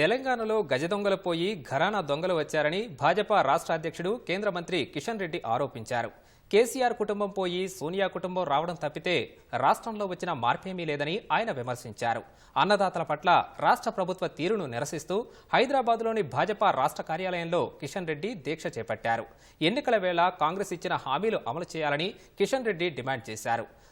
తెలంగాణలో గజ దొంగలు పోయి ఘరానా దొంగలు వచ్చారని భాజపా రాష్ట్ర అధ్యక్షుడు కేంద్ర మంత్రి కిషన్ రెడ్డి ఆరోపించారు. కేసీఆర్ కుటుంబం పోయి సోనియా కుటుంబం రావడం తప్పితే రాష్ట్రంలో వచ్చిన మార్పేమీ లేదని ఆయన విమర్శించారు. అన్నదాతల పట్ల రాష్ట్ర ప్రభుత్వ తీరును నిరసిస్తూ హైదరాబాద్లోని భాజపా రాష్ట్ర కార్యాలయంలో కిషన్ రెడ్డి దీక్ష చేపట్టారు. ఎన్నికల వేళ కాంగ్రెస్ ఇచ్చిన హామీలు అమలు చేయాలని కిషన్ రెడ్డి డిమాండ్ చేశారు.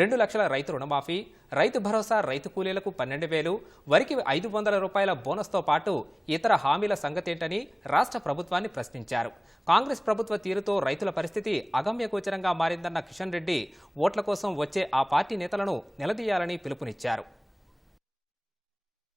రెండు లక్షల రైతు రుణమాఫీ రైతు భరోసా రైతు కూలీలకు పన్నెండు వేలు వరికి ఐదు వందల రూపాయల బోనస్తో పాటు ఇతర హామీల సంగతేంటని రాష్ట్ర ప్రభుత్వాన్ని ప్రశ్నించారు. కాంగ్రెస్ ప్రభుత్వ తీరుతో రైతుల పరిస్థితి అగమ్యగోచరంగా మారిందన్న కిషన్ రెడ్డి ఓట్ల కోసం వచ్చే ఆ పార్టీ నేతలను నిలదీయాలని పిలుపునిచ్చారు.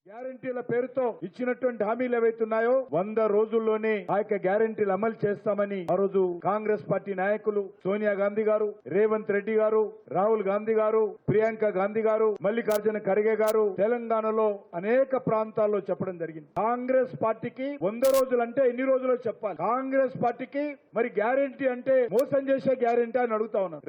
గ్యారంటీల పేరుతో ఇచ్చినటువంటి హామీలు ఏవైతున్నాయో వంద రోజుల్లోనే ఆ యొక్క గ్యారంటీలు అమలు చేస్తామని ఆ రోజు కాంగ్రెస్ పార్టీ నాయకులు సోనియా గాంధీ గారు రేవంత్ రెడ్డి గారు రాహుల్ గాంధీ గారు ప్రియాంక గాంధీ గారు మల్లికార్జున ఖర్గే గారు తెలంగాణలో అనేక ప్రాంతాల్లో చెప్పడం జరిగింది. కాంగ్రెస్ పార్టీకి వంద రోజులు అంటే ఎన్ని రోజులు చెప్పాలి? కాంగ్రెస్ పార్టీకి మరి గ్యారంటీ అంటే మోసం చేసే గ్యారంటీ అని అడుగుతా ఉన్నాను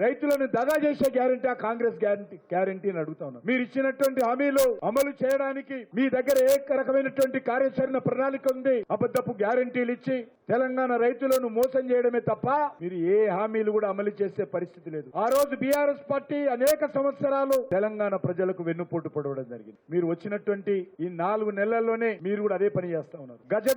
రైతులను దగా చేసే గ్యారంటీ ఆ కాంగ్రెస్ గ్యారంటీ గ్యారంటీ అని అడుగుతా ఉన్నాను మీరు ఇచ్చినటువంటి హామీలు అమలు చేయడానికి మీ దగ్గర ఏ రకమైనటువంటి కార్యాచరణ ప్రణాళిక ఉంది. అబద్ధపు గ్యారంటీలు ఇచ్చి తెలంగాణ రైతులను మోసం చేయడమే తప్ప మీరు ఏ హామీలు కూడా అమలు చేసే పరిస్థితి లేదు. ఆ రోజు బీఆర్ఎస్ పార్టీ అనేక సంవత్సరాలు తెలంగాణ ప్రజలకు వెన్నుపోటు పడవడం జరిగింది. మీరు వచ్చినటువంటి ఈ నాలుగు నెలల్లోనే మీరు కూడా అదే పని చేస్తా ఉన్నారు. గజ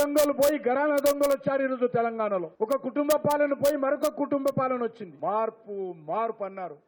దొంగలు పోయి గరాన దొంగలు వచ్చారు ఈరోజు తెలంగాణలో. ఒక కుటుంబ పాలన పోయి మరొక కుటుంబ పాలన వచ్చింది. మార్పు మార్పు అన్నారు.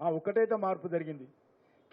ఆ ఒకటైతే మార్పు జరిగింది.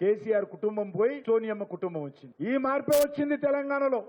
కేసీఆర్ కుటుంబం పోయి సోనియమ్మ కుటుంబం వచ్చింది. ఈ మార్పే వచ్చింది తెలంగాణలో.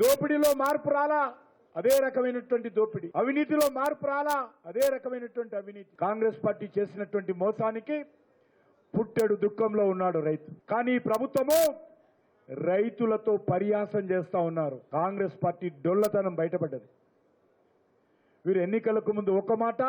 దోపిడీలో మార్పు రాలా అదే రకమైనటువంటి దోపిడీ. అవినీతిలో మార్పు రాలా అదే రకమైనటువంటి అవినీతి. కాంగ్రెస్ పార్టీ చేసినటువంటి మోసానికి పుట్టెడు దుఃఖంలో ఉన్నాడు రైతు. కానీ ప్రభుత్వము రైతులతో పర్యాసం చేస్తా ఉన్నారు. కాంగ్రెస్ పార్టీ డొల్లతనం బయటపడ్డది. వీరు ఎన్నికలకు ముందు ఒక మాట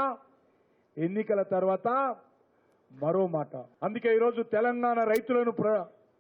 ఎన్నికల తర్వాత మరో మాట. అందుకే ఈరోజు తెలంగాణ రైతులను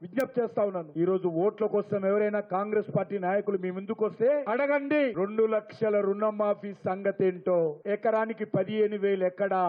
విజ్ఞప్తి చేస్తా ఉన్నాను. ఈ రోజు ఓట్ల కోసం ఎవరైనా కాంగ్రెస్ పార్టీ నాయకులు మీ ముందుకు వస్తే అడగండి. రెండు లక్షల రుణమాఫీ సంగతి ఏంటో ఎకరానికి పదిహేను వేలు ఎక్కడా?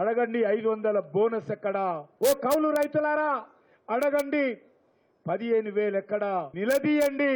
అడగండి ఐదు వందల బోనస్ ఎక్కడా? ఓ కౌలు రైతులారా అడగండి. పదిహేను వేలు ఎక్కడా? నిలదీయండి.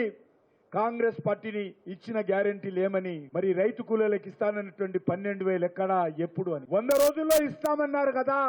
కాంగ్రెస్ పార్టీని ఇచ్చిన గ్యారెంటీలు ఏమని మరి రైతు కూలీలకు ఇస్తానన్నటువంటి పన్నెండు వేలు ఎక్కడా? ఎప్పుడు అని. వంద రోజుల్లో ఇస్తామన్నారు కదా.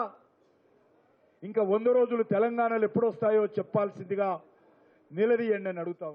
ఇంకా వంద రోజులు తెలంగాణలో ఎప్పుడు వస్తాయో చెప్పాల్సిందిగా నిలదీయండి అని అడుగుతాం